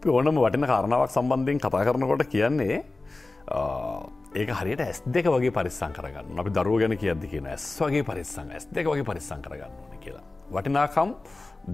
අපි ඕනම වටින කාරණාවක් සම්බන්ධයෙන් කතා කරනකොට කියන්නේ ඒක හරියට ඇස් දෙක වගේ පරිස්සං කරගන්න අපි දරුව ගැන කියද්දි කියන ඇස් වගේ පරිස්සං ඇස් දෙක වගේ පරිස්සං කරගන්න ඕන කියලා. වටිනාකම්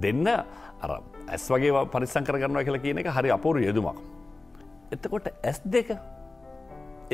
දෙන්න අර ඇස් වගේ පරිස්සං කරගන්නවා කියලා කියන එක හරි අපූරු යෙදුමක්. එතකොට ඇස් දෙක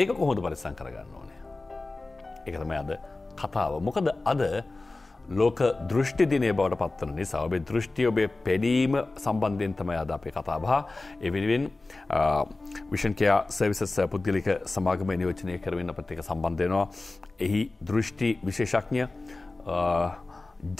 ඒක කොහොඳ පරිස්සං කරගන්න ඕනේ. එකතම අද කතාව මොකද අද ලෝක දෘෂ්ටි දිනය බවට පත්වන නිසා ඔබේ දෘෂ්ටි ඔබේ පෙඩීම සම්බන්ධයෙන් තමයි අද අපේ කතාබහ එවිනිවෙන් විෂන්කයා සවිසස් පුද්ගලික සමාගම නියෝචනය කරවෙන්න පත්තික සම්බන්ධයනවා එහි දෘෂ්ටි විශේෂඥ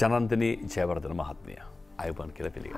ජනන්තනී ජයවර්ධන මහත්මය. අයපන් කියල පිළි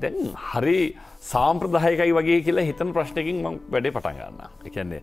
දැන් හරි සාම්ප්‍රදායකයි වගේ කියලා හිතන ප්‍රශ්නකින් මං වැඩේ පටන්ගන්න එකන්නේ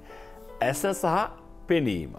ඇස සහ පෙනීම.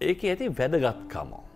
ඒක ඇති වැදගත්කමෝ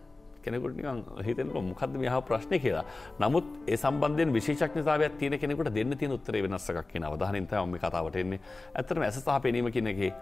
කෙනෙකුට නිකන් හිතෙනකොට මොකද්ද මේ අහපු ප්‍රශ්නේ කියලා. නමුත් ඒ සම්බන්ධයෙන් විශේෂඥතාවයක් තියෙන කෙනෙකුට දෙන්න තියෙන උත්තරේ වෙනස් එකක් කියන අවධානයෙන් තමයි මේ කතාවට එන්නේ. ඇත්තටම ඇස සහ පෙනීම කියන එකේ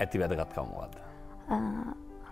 ඇති වැදගත්කම මොකද්ද?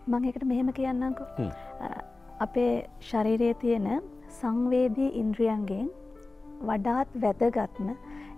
මම ඒකට මෙහෙම කියන්නම්කෝ. අපේ ශරීරයේ තියෙන සංවේදී ඉන්ද්‍රියන්ගෙන් වඩාත් වැදගත්ම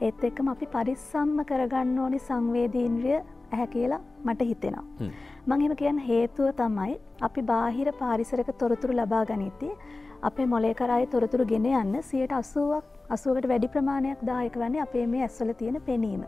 ඒත් එක්කම අපි පරිස්සම්ම කරගන්න ඕනි සංවේදී ඉන්ද්‍රිය ඇහැ කියලා මට හිතෙනවා. මං එම කියන්න හේතුව තමයි අපි බාහිර පාරිසරක තොරතුරු ලබා ගනිති අපේ මොලේ කරයි තොරතුරු ගෙන යන්න සියට අසුවක් අසුවට වැඩි ප්‍රමාණයක් දායක වන්නේ අපේ මේ ඇස්වල තියෙන පෙනීම.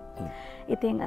ඉතිං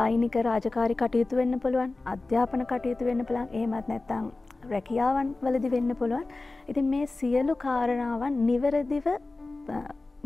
දෛනික රාජකාරි කටයුතු වෙන්න පුළුවන් අධ්‍යාපන කටයුතු වෙන්න පළන් ඒමත් නැත්තං රැකියාවන් වලදි වෙන්න පුළුවන්. ඉතින් මේ සියලු කාරණාවන් නිවැරදිව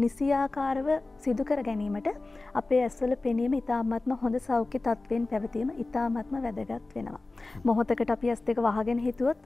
නිසියාකාරව සිදුකර ගැනීමට අපේ ඇස්වල පෙනීම ඉතාමත්ම හොඳ සෞඛ්‍ය තත්වයෙන් පැවතීම ඉතාමත්ම වැදගත් වෙනවා. මොහොතකට අපි ඇස් දෙක වහගෙන හිතුවොත්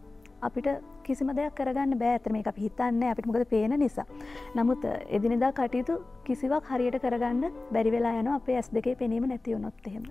අපිට කිසිම දෙයක් කරගන්න බෑ ඇතම එක අපි හිතන්න අපිට මොකද පේන නිසා. නමුත් එදිනෙදා කටයුතු කිසිවක් හරියට කරගන්න බැරි වෙලා යන අපේ ඇස් දෙකේ පෙනීම නැතිවුණොත් එහෙම.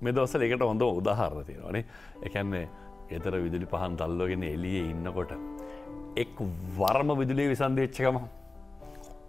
මේ දවසල එකට හොඳ උදාහරණ තියෙනවානේ එකන්නේ එතර විදුලි පහන් තල්ලෝගෙන එලිය ඉන්නකොට එක් වර්ම විදුලිය විසන්දේච්චකම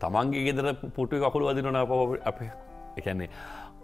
තමන්ගේ ගෙදර පුටු කකුළු වදිනන අප අප එකන්නේ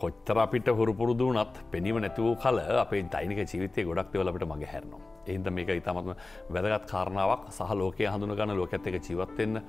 කොච්තර අපිට හුරුපුරුදු වනත් පෙනීම නැතිවූ කල අපේ දෛනික ජීවිතය ගොඩක් දෙවලට මගේ හැරනවා. එහින්ද මේක ඉතාමත්ම වැදගත් කාරණාවක් සහ ලෝකය හඳුන ගන්න ලෝක ඇත්තක ජීවත්වෙන්න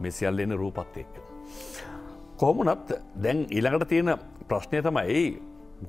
මෙසිියල්ලන්න රූපත් එක්ක. කොහොමුණත් දැන් ඊළඟට තියෙන ප්‍රශ්නය තමයි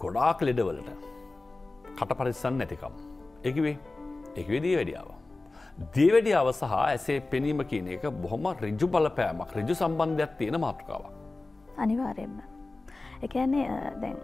ගොඩාක් ලෙඩවලට කට පරිස්සන්න නැතිකම්. එකවේ එකවේදී වැඩියාව. දේවැඩියාව සහ ඇසේ පෙනීම කියන එක බොහොම රිජු බලපෑමක් රිජු සම්බන්ධයක් තියෙන මාතෘකාවක්. අනිවාරයෙන්ම. එකන්නේ දැන්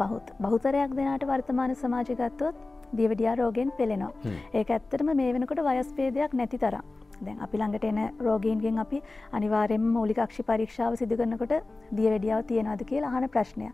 බහුත් බහුතරයක් දෙනාට වර්තමාන සමාජගත්තොත් දියවඩියා රෝගෙන් පෙළෙනවා. ඒක ඇත්තරම මේ වෙනකොට වයස්පේදයක් නැති තරම්. දැන් අපි ළඟට එන රෝගීන්ගෙන් අපි අනිවාරෙන් මූලිකක්ෂි පරීක්ෂාව සිදුගන්නකොට දිය වැඩියාව තියෙනද කියලා අහන ප්‍රශ්නය.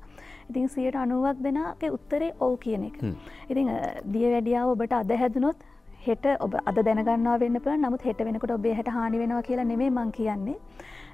ඉතින් සියට අනුවක් දෙනාගේ උත්තරේ ඕ කියන එක. ඉතින් දිය වැඩියාව ඔබට අද හැදනොත් හෙට ඔබ අද දැනගන්නවා වෙන්න පල නමුත් හෙට වෙනකොට ඔබේ හට හානි වෙනවා කියලා නෙමේ මං කියන්නේ.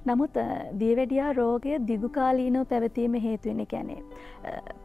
නමුත් දියවැඩියා රෝගය දිගුකාලීනව පැවතීම හේතුවෙන කැනේ.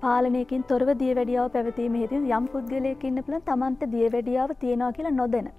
පාලනයකින් තොරව දියවැඩියාව පැවතීම හේතු යම් පුද්ගලයකින්න පල තමන්ට දියවැඩියාව තියෙනවා කියලා නොදෙන.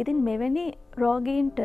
ඉතින් මෙවැනි රෝගීන්ට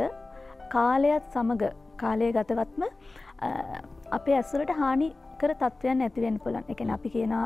කාලයත් සමග කාලය ගතවත්ම අපේ ඇස්සලට හානි කර තත්වයන් ඇතිවෙන් පුලන් එක අපි කියනා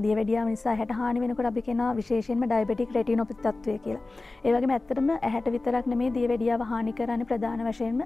දියවැඩියාව නිසා හැට හානි වෙනකට අපි කෙන විශේෂෙන්ම ඩයිබටික් රැටි නොපි තත්වය කියලා. ඒවගේ ඇත්තරම ඇහැට විතරක් නෙමේ දියවැඩියාව හානි කරන්න ප්‍රධාන වශයෙන්ම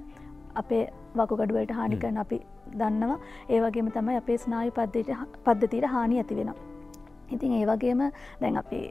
අපේ වකුගඩුවලට හානි කරන අපි දන්නවා. ඒවගේම තමයි අපේ ස්නායු පද්ධතියට හානි ඇති වෙන. ඉතින් ඒවගේම දැන් අපි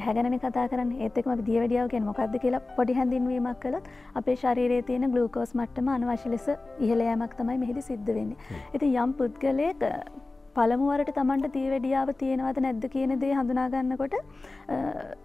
ඇහැගැන කතා කරන්න. ඒතෙක්ම දියවැඩියාවගෙන් මොකක්ද කියලා පොඩි හැඳින්වීමක් කළත් අපේ ශරීරයේ තියෙන ගලූකෝස් මට්ටම අනවශි ලෙස ඉහළයමක් තමයි මෙහිදි සිද්ධ වෙන්නේ. ඉති යම් පුද්ගලයෙක් පළමුුවරට තමන්ට තියවැඩියාව තියෙනවද නැද්ද කියන දේ හඳුනාගන්නකොට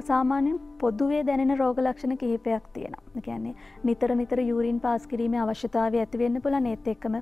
සාමාන්‍යෙන් පොදුවේ දැනෙන රෝග ලක්ෂණ කිහිපයක් තියෙන. කියන්නේ නිතර නිතර යුරින් පාස් කිරීම අවශ්‍යතාව ඇතිවෙන්න පුළ නේත් එක්කම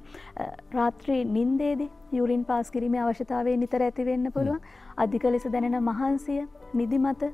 රාත්‍රී නින්දේදී යුරින් පාස් කිරීම අවශ්‍යතාවේ නිතර ඇතිවෙන්න පුළුවන්. අධික ලෙස දැනෙන මහන්සිය නිදිමත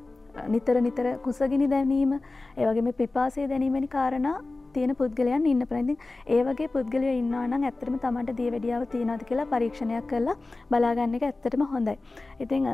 නිතර නිතර කුසගිනි දැනීම ඒවගේම පිපාසේ දැනීමනි කාරණා තියෙන පුද්ගලයන් ඉන්න පැති ඒවගේ පුද්ගලය ඉන්නවනම් ඇත්තරම තමට දිය වැඩියාව තියෙනද කියලා පරීක්ෂණයක් කරලා බලාගන්න එක ඇත්තටම හොඳයි. ඉතිං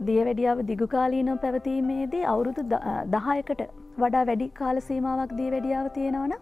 දිය වැඩියාව දිගුකාලීනව පැවතීමේදී අවුරුදු දහයකට වඩා වැඩි කාල සීමාවක් දී වැඩියාව තියෙනවන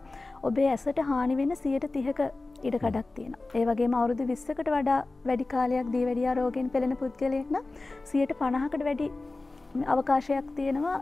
ඔබේ ඇසට හානි වෙන සියට තිහක ඉඩ කඩක් තියෙන. ඒවගේ අවුරුදු විස්සකට වඩා වැඩි කාලයක් දී වැඩියා රෝගෙන් පෙළෙන පුද්ගලයෙක්න සියට පණහකට වැඩි අවකාශයක් තියෙනවා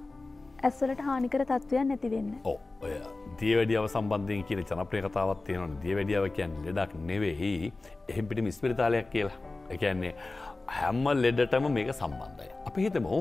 ඇස්වලට හානිකර තත්ත්වයන් නැතිවෙන්න. ඔය දියවැඩියාව සම්බන්ධයෙන් කියන ජනප්‍රිය කතාවත් තියෙනවන දියවැඩියාව කියන් ලෙඩක් නෙවෙයි එහෙම පිටි මිස්පිරිතාලයක් කියලා එකන්නේ හැම්ම ලෙඩටම මේක සම්බන්ධයි. අපි හිතමු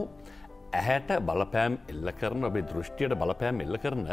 ඇහැට බලපෑම් එල්ල කරන ඔබේ දෘෂ්ටියට බලපෑම් එල්ල කරන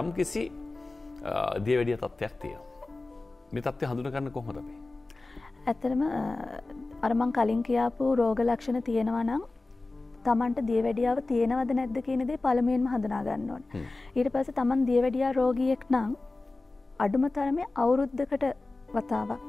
යම් කිසි දියවැඩිය තත්ත්වයක් තියෙන. මේ තත්ත්වය හඳුනගන්න කොහොමදබේ. ඇතරම අරමං කලින් කියාපු රෝග ලක්ෂණ තියෙනවා නම් තමන්ට දියවැඩියාව තියෙනවද නැද්ද කියනදේ පළමයෙන්ම හඳනාගන්න ඕන. ඊට පස තමන් දියවැඩියා රෝගියෙක් නං අඩුම තරමේ අවුරුද්ධකට වතාවක්.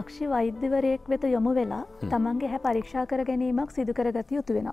අක්ෂි වෛද්‍යවරයෙක් වෙත යොමු වෙලා තමන්ගේ හැ පරීක්ෂා කර ගැනීමක් සිදු කරගත යුතු වෙන.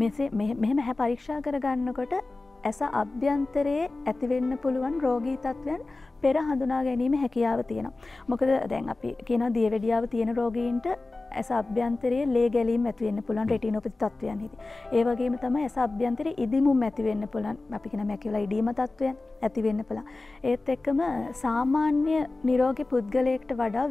මෙසේ මෙහෙම හැ පරීක්ෂා කරගන්නකොට ඇස අභ්‍යන්තරයේ ඇතිවෙන්න පුළුවන් රෝගී තත්වයන් පෙර හඳුනා ගැනීම හැකියාව තියෙන. මොකද දැන් අපි කියන දියවැඩියාව තියෙන රෝගීන්ට ඇස අභ්‍යන්තරයේ ලේ ගැලීම් ඇතිවෙන්න පුළන් රෙටිනොපති තත්වයන් හිද. ඒවගේම තම ඇස අභ්‍යන්තර ඉදිමුම් ඇතිවෙන්න පුළන් අපිකෙන මැකිවලා ඉඩීම තත්වයන් ඇතිවෙන්න පුළා. ඒත් එක්කම සාමාන්‍ය නිරෝග පුද්ගලයෙක්ට වඩා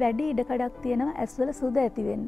වැඩි ඉඩකඩක් තියෙනවා ඇස්වල සුද ඇතිවෙන්න.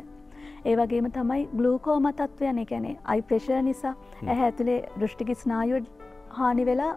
ඒවගේම තමයි ගලූකෝම තත්වයන එකැනේ අයි ප්‍රේෂය නිසා ඇහැ ඇතුළේ දෘෂ්ටිකි ස්නායුඩ් හානි වෙලා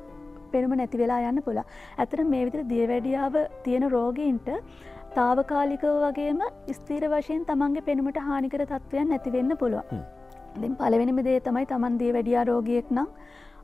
පෙනුම නැති වෙලා යන්න පුළ ඇතර මේ විතර දියවැඩියාව තියෙන රෝගීන්ට තාවකාලිකව වගේම ස්තීර වශයෙන් තමන්ගේ පෙනුමට හානිකර තත්ත්වයන් නැතිවෙන්න පුළුව දෙම් පලවෙනිම දේ තමයි තමන්දී වැඩියා රෝගියෙක් නම්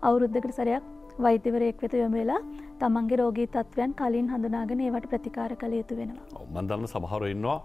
අවුරුද්ධකට සරයක් වෛද්‍යවරයෙක් වෙත යොම වෙලා තමන්ගේ රෝගී තත්වයන් කලින් හඳුනාගෙන ඒවට ප්‍රතිකාර කළ යුතු වෙනවා. මන්දන්න සමහර ඉන්නවා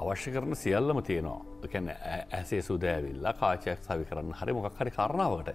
අවශ්‍ය කරන සියල්ලම තියෙනවා. එකැන ඇසේ සුදෑවිල්ලා කාචයක් සවි කරන්න හරි මොකක් හරි කරනාවට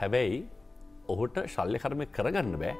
හැබැයි ඔහුට ශල්්‍ය කරමය කරගන්න බෑ.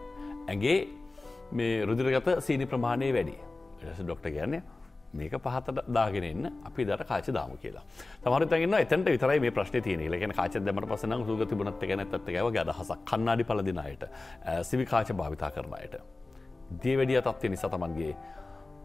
ඇගේ මේ රුදිරගත සීනි ප්‍රමාණය වැඩි. එස ඩොක්ට කියන්නේ මේක පහතට දාගෙනන්න අපි දර කාච දාම කියලා. තමරතගෙන එතට විතරයි මේ ප්‍රශ්න තියන ලගෙන කාච දෙමට පසන සුග තිබුණත් ගැන ඇත්තකව ගදහසක් කන්නාඩි පලදිනයට සිවි කාච භාවිතා කරනයට. දියවැඩිය තත්වය නිසා තමන්ගේ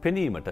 පෙනීමට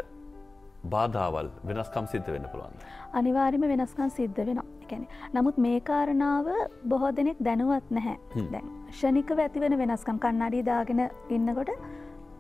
බාධාවල් වෙනස්කම් සිද්ධ වෙන්න පුළුවන්. අනිවාර්යම වෙනස්කම් සිද්ධ වෙන එකැන. නමුත් මේ කාරණාව බොහෝ දෙනෙක් දැනුවත් නැහැ දැන් ෂණිකව ඇතිවෙන වෙනස්කම් කන්නඩී දාගෙන ඉන්නකොට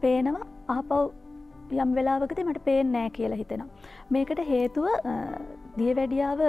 පේනවා ආපව් යම් වෙලාවකති මට පේෙන් නෑ කියලා හිතෙනවා. මේකට හේතුව දියවැඩියාව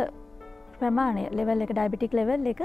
ප්‍රමාණය ලෙවල් එක ඩයිබිටික් ලෙවල් එක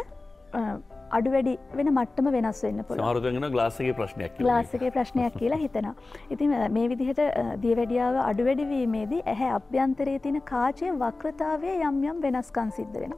අඩු වැඩි වෙන මට්ටම වෙනස් වෙන්න පුළ මාරුතගෙන ගලාසගේ ප්‍රශ්නයක් ලාසගේ ප්‍රශ්නයක් කියලා හිතෙනවා. ඉතින් මේ විදිහට දියවැඩියාව අඩු වැඩිවීමේදී ඇහැ අභ්‍යන්තරයේ තින කාචය වක්‍රතාවය යම් යම් වෙනස්කන් සිද්ධ වෙන.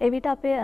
එවිට අපේ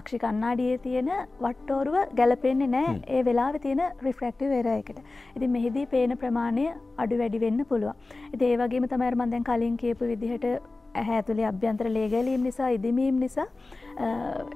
අක්ෂි කන්නාඩියේ තියෙන වට්ටෝරුව ගැලපෙන්නේ නෑ ඒ වෙලා තියෙන රිෆ්‍රක්ටව වෙරයකට. ඉති මෙහිදී පේන ප්‍රමාණය අඩු වැඩි වෙන්න පුළුව. ඉති ඒවගේම තමයිර්මන්දැන් කලින් කියපු විදිහට ඇහැ ඇතුළේ අභ්‍යන්තර ලේගැලීම් නිසා ඉදිමීම් නිසා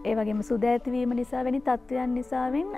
ඒවගේම සුද ඇතිවීම නිසා වැනි තත්ත්වයන් නිසාවෙන්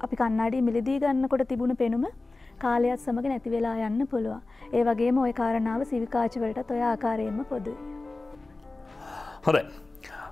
අපි කන්නාඩී මිලදී ගන්නකොට තිබුණ පෙනුම කාලයක් සමඟ නැති වෙලා යන්න පුළුවන්. ඒ වගේම ඔය කාරණාව සිවිකාචවලට ඔය ආකාරයෙන්ම පොදුයි. හොරයි.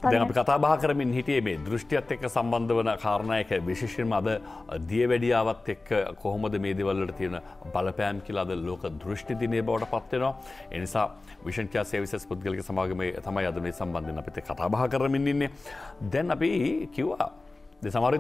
දැන් අපි කතා බා කරමින් හිටියේ මේ දෘෂ්ටියත් එක්ක සම්බන්ධ වන කාරණයක විශේෂයෙන්ම අද දියවැඩියාවත් එක්ක කොහොමද මේ දේවල්වලට තියෙන බලපෑම් කියලා අද ලෝක දෘෂ්ටි දිනේ බවට පත් වෙනවා. ඒ නිසා විෂන් කියා සර්විසස් පුද්ගලික සමාගමේ තමයි අද මේ සම්බන්ධයෙන් අපිට කතා බහ කරමින් ඉන්නේ. දැන් අපි කිව්වා ද සමහර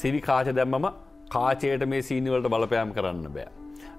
සිවි කාච දැම්මම කාචයට මේ සීනිවලට බලපෑම් කරන්න බෑ.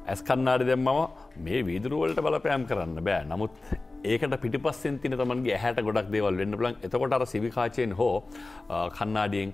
ඇස් කන්නාඩි දැම්මම මේ වීදුරුවලට බලපෑම් කරන්න බෑ නමුත් ඒකට පිටිපස්සෙන් තින තමන්ගේ හැට ගොඩක් දේවල් වෙන්න බලන් එතකොට අර සිවිකාචයෙන් හෝ කන්නාඩියෙන්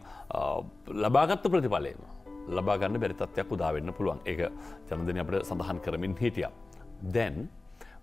ලබාගත්තු ප්‍රතිඵලයම ලබාගන්න බැරිතත්වයක් උදාවෙන්න පුළුවන් ඒ ජනදන අපට සඳහන් කරමින් හිටිය. දැන්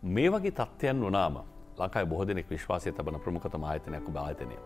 මේ වගේ තත්ත්වයන් වනාම ලංකායි බොහ දෙනෙක් විශ්වාසය තබන ප්‍රමුඛතම ආයතනයක් භාතනය.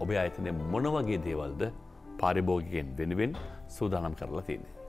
ඔබේ ආයතනය මොනවගේ දේවල්ද පාරිභෝගිකෙන් වෙනුවෙන් සූදානම් කරලා තියන්නේ.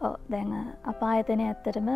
දැන් අපායතනය ඇත්තටම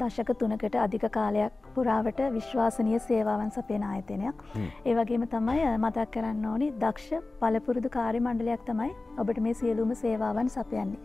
දශක තුනකට අධික කාලයක් පුරාවට විශ්වාසනය සේවාවන් සපේන ආයතනයක්. ඒ වගේම තමයි මතක් කරන්න ඕනි දක්ෂ පලපුරුදු කාරි මණ්ඩලයක් තමයි ඔබට මේ සියලුම සේවාවන් සපයන්නේ.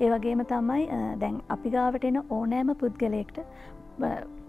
ඒ වගේම තමයි දැන් අපිගාවට එන ඕනෑම පුද්ගලයෙක්ට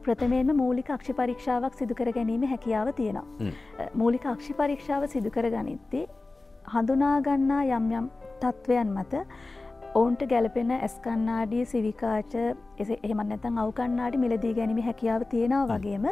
ප්‍රථමයෙන්ම මූලික අක්ෂි පරීක්ෂාවක් සිදුකර ගැනීම හැකියාව තියෙනවා. මූලික අක්ෂි පරීක්ෂාව සිදුකර ගනිද්දී හඳුනාගන්නා යම් යම් තත්ත්වයන් මත ඔවුන්ට ගැලපෙන ඇස්කන්නාඩිය සිවිකාච එසේ එහමත් නැතන් අවකන්නාඩි මිලදී ගැනීම හැකියාව තියෙනවා වගේම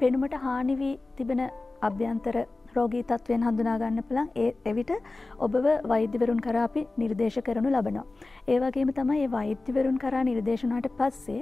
පෙනුමට හානිවී තිබෙන අභ්‍යන්තර රෝගී තත්වයෙන් හඳුනාගන්න පුළන් ඒ එවිට ඔබව වෛද්‍යවරුන් කර අපි නිර්දේශ කරනු ලබනවා. ඒවගේම තමයි ඒ වෛද්‍යවරුන් කරා නිර්දේශනාට පස්සේ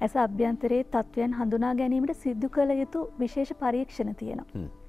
ඇස අභ්‍යන්තරයේ තත්ත්වයන් හඳුනා ගැනීමට සිද්ධ කළ යුතු විශේෂ පරීක්ෂණ තියෙනවා.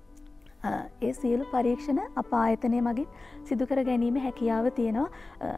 ඒ සියලු පරීක්ෂණ අප ආයතනය මගින් සිදුකර ගැනීම හැකියාව තියෙනවා.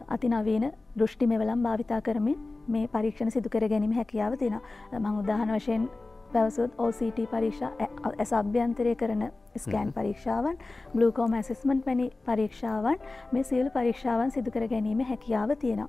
අති නවීන දෘෂ්ටි මෙවලම් භාවිතා කරමින් මේ පරීක්ෂණ සිදුකර ගැනීම හැකියාව තියෙන මං උදාහන වශයෙන් පැවසුත් OCT පරීක්ෂා ඇස අභ්‍යන්තරය කරන ස්කෑන් පරීක්ෂාවන් ගලූකෝම ඇසස්මන්ට් වැනි පරීක්ෂාවන් මේ සියලු පරීක්ෂාවන් සිදුකර ගැනීම හැකියාව තියෙනවා.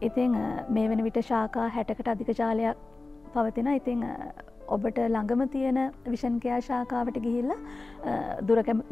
ඉතිං මේ වන විට ශාකා හැටකට අධික ජාලයක් පවතින ඉතිං ඔබට ළඟම තියෙන විෂන්කයා ශාකාවට ගිහිල්ල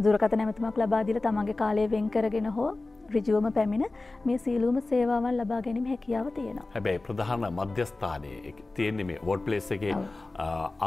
දුරකත නැමතුමක් ලබාදිල තමන්ගේ කාලය වෙන් කරගෙන හෝ රිජුවම පැමිණ මේ සීලූම සේවාවන් ලබා ගැනීම හැකියාව තියෙනවා. හැබැයි ප්‍රධාන මධ්‍යස්ථානය තියෙන්නේ මේ වෝඩ් පලේස් එක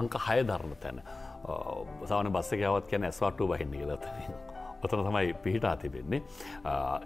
අංක හය ධරණ තැන සවන බස්සකයාවත් කියන ඇස්වාට්ටු බහින්න කියලත. ඔතන තමයි පිහිටා තිබෙන්නේ.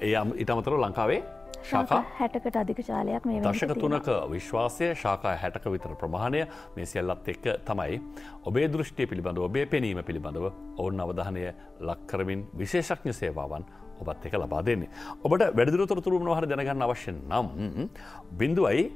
ඒ ඉට අමතර ලංකාවේ හැටකට අධික ශාලයක් මේ දර්ශක තුනක විශ්වාසය ශාකා හැටක විතර ප්‍රමාණය මේ සියල්ලත් එක්ක තමයි ඔබේ දෘෂ්ටිය පිළිබඳව ඔබේ පෙනීම පිළිබඳව ඔවුන් අවධානය ලක්කරමින් විශේෂඥ සේවාවන් ඔබත් එක ලබා දෙන්නේ. ඔබට වැඩදිර තොරතුරුම හර දැනගන්න අවශ්‍ය නම් බිඳුවයි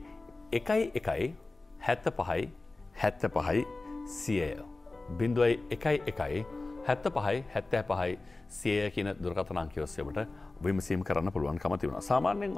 එකයි එකයි හැත්ත පහයි හැත්ත පහයි සියය. බිඳුවයි එකයි එකයි හැත්ත පහයි හැත්තෑ පහයි සියය කියන දුරකතනංකයොස්සයට විමසීම් කරන්න පුළුවන් කමති වුණ. සාමාන්‍යෙන්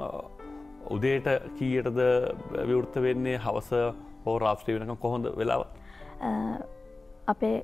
උදේට කීයටද විවෘත්ත වෙන්නේ හවස හෝ රාස්ත්‍රී වෙනක කොහොඳ වෙලාව. අපේ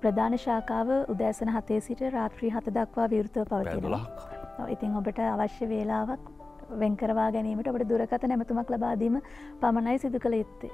ප්‍රධාන ශාකාව උදෑසන හතේ සිට රාත්‍රී හත දක්වා විවෘතව පවතිලා. ඉතින් ඔබට අවශ්‍ය වේලාවක් වෙන්කරවා ගැනීමට ඔබට දුරකත නැමතුමක් ලබාදීම පමණයි සිදු කළ යුත්තේ.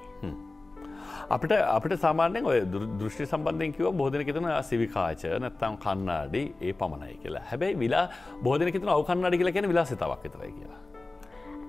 අපිට අපිට සාමාන්‍යෙන් ඔය දෘෂ්ටි සම්බන්ධයෙන් කිව බෝධන කිතන සිවිකාච නැත්තම් කන්නාඩි ඒ පමණයි කියලා. හැබැයි විලා බෝධන කිතන අවකන්නාඩි කියලා කියන විලාසිතාවක් විතරයි කියලා.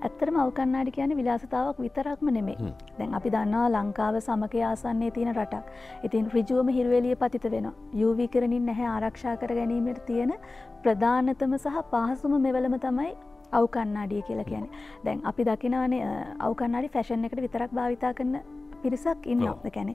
ඇත්තරම අවකන්නාඩි කියන විලාසතාවක් විතරක්ම නෙමේ දැන් අපි දන්නවා ලංකාව සමක ආසන්නේ තියෙන රටක්. ඉතින් රිජුවම හිරවෙලිය පතිත වෙන යුවී කරනින් නැහැ ආරක්ෂා කර ගැනීමට තියෙන ප්‍රධානතම සහ පහසුම මෙවලම තමයි අවකන්නාඩිය කියලා කියන දැන් අපි දකිනවනේ අවකන්නාඩි ෆැෂන් එකට විතරක් භාවිතා කරන පිරිසක් ඉන්න කැන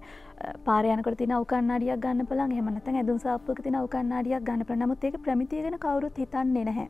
පාරයනකට තින අවකන්නාඩියක් ගන්න පලන් එමනත ඇදුම් සාප්පක තින අවකන්නාඩියක් ගන්න ප්‍රනමුත් ඒක ප්‍රමිතියගෙන කවරුත් හිතන්නේ නැහැ.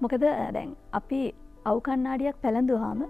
මොකද දැන් අපි අවකන්නාඩියක් පැළඳුහාම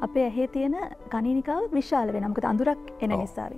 අපේ ඇහේ තියෙන ගනිනිකාව විශාල වෙනමකද අඳුරක් එන නිසාාව.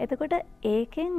එතකොට ඒකෙන්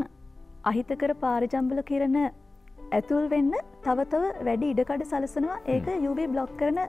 අහිතකර පාරජම්බල කිරණ ඇතුල් වෙන්න තවතව වැඩි ඉඩකඩ සලසනවා. ඒක යුබේ බ්ලොක් කරන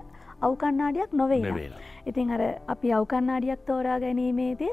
අවකන්නාඩියක් නොවේ ඉතින් අර අපි අවකන්නාඩියක් තෝරා ගැනීමේදී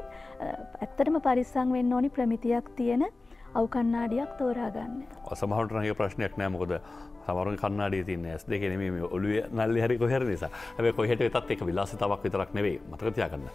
ඇත්තටම පරිස්සං වෙන්න ඕනි ප්‍රමිතියක් තියෙන අවකන්නාඩියක් තෝරාගන්න සමහටනගේ ප්‍රශ්නයක් නෑමකොද සමරු කන්නාඩිය තින්න ඇස් දෙකෙනීම ඔලුව නල්ල හරි කොහර නිසා. ඇ කොහට තත් එක විලාසිතාවක් විතරක් නෙවේ මතකතියාගන්න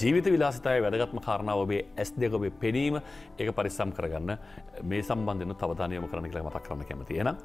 ජීවිත විලාසිතය වැදගත්ම කාරණාව ඔබේ ඇස් දෙක ඔබේ පෙනීම. ඒක පරිස්සම් කරගන්න. මේ සම්බන්ධන තවධානයම කරන කියලා මතක් කරන කැමතියෙන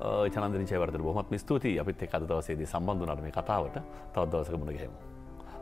චනන්දන චයවරද බොහමත් ස්තුතියි. අපිත් එක් අද දවසේදී සම්බන්ධනට මේ කතාවට තවත් දවසක මුණ ගැහෙමු.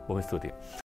බොම ස්තුතියි.